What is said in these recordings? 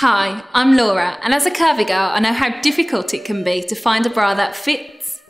Hi, I'm Laura, and as a curvy girl, I know how difficult it can be to find a bra that fits,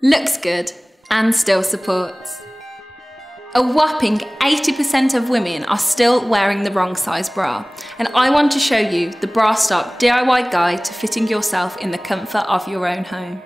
looks good, and still supports. A whopping 80% of women are still wearing the wrong size bra, and I want to show you the Brastop DIY guide to fitting yourself in the comfort of your own home.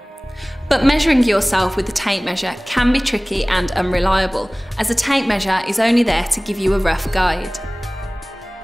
But measuring yourself with a tape measure can be tricky and unreliable, as a tape measure is only there to give you a rough guide.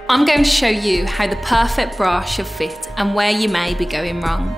I'm going to show you how the perfect bra should fit and where you may be going wrong.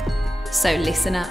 So listen up.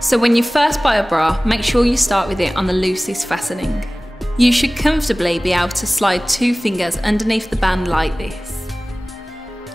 So when you first buy a bra, make sure you start with it on the loosest fastening. You should comfortably be able to slide two fingers underneath the band like this.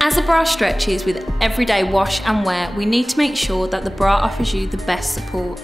As a bra stretches with everyday wash and wear, we need to make sure that the bra offers you the best support.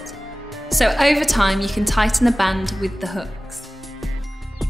So over time, you can tighten the band with the hooks.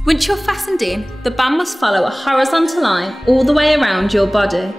Once you're fastened in, the band must follow a horizontal line all the way around your body.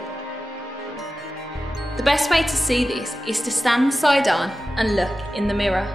The best way to see this is to stand side on and look in the mirror.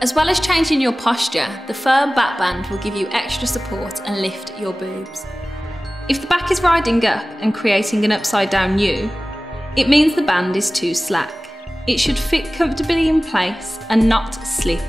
As well as changing your posture, the firm back band will give you extra support and lift your boobs. If the back is riding up and creating an upside down U, it means the band is too slack. It should fit comfortably in place and not slip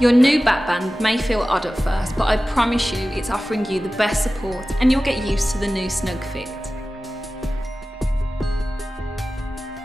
your new back band may feel odd at first, but I promise you it's offering you the best support and you'll get used to the new snug fit.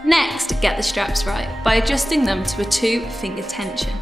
Next, get the straps right by adjusting them to a two finger tension.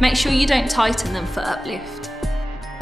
Make sure you don't tighten them for uplift.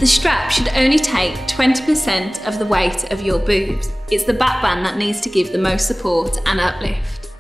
The strap should only take 20% of the weight of your boobs. It's the back band that needs to give the most support and uplift.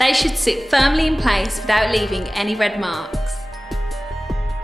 They should sit firmly in place without leaving any red marks.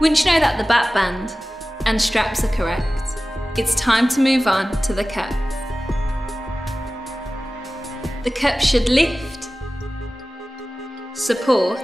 Once you know that the back band and straps are correct, it's time to move on to the cup. The cup should lift, support,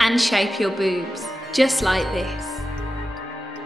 and shape your boobs, just like this.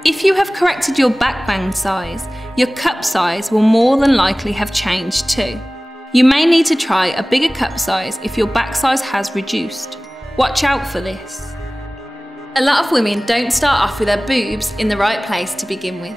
If you have corrected your back band size, your cup size will more than likely have changed too. You may need to try a bigger cup size if your back size has reduced. Watch out for this. A lot of women don't start off with their boobs in the right place to begin with.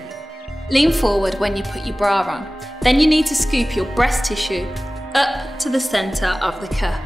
Lean forward when you put your bra on. Then you need to scoop your breast tissue up to the centre of the cup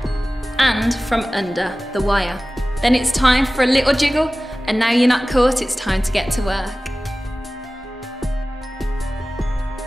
and from under the wire. Then it's time for a little jiggle and now you're not caught, it's time to get to work.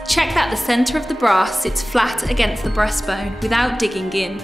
Check that the centre of the bra sits flat against the breastbone without digging in.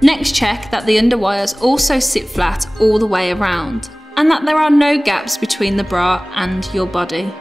Next check that the underwires also sit flat all the way around and that there are no gaps between the bra and your body.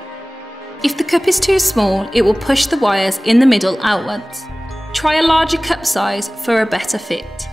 If the cup is too small, it will push the wires in the middle outwards. Try a larger cup size for a better fit.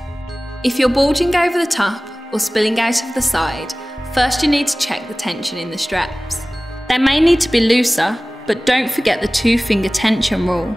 If you're bulging over the top or spilling out of the side, first you need to check the tension in the straps. They may need to be looser, but don't forget the two finger tension rule.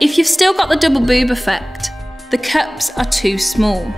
If you've still got the double boob effect, the cups are too small.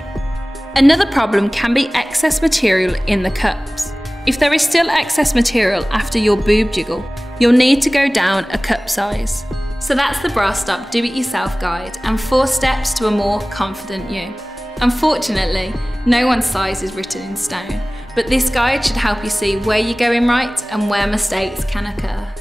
Another problem can be excess material in the cups. If there is still excess material after your boob jiggle, you'll need to go down a cup size. So that's the Brastop Do It Yourself guide and four steps to a more confident you. Unfortunately, no one's size is written in stone, but this guide should help you see where you're going right and where mistakes can occur.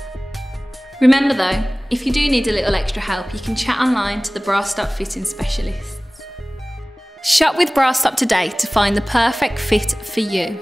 Remember though, if you do need a little extra help, you can chat online to the Brastop fitting specialists. Shop with Brastop today to find the perfect fit for you.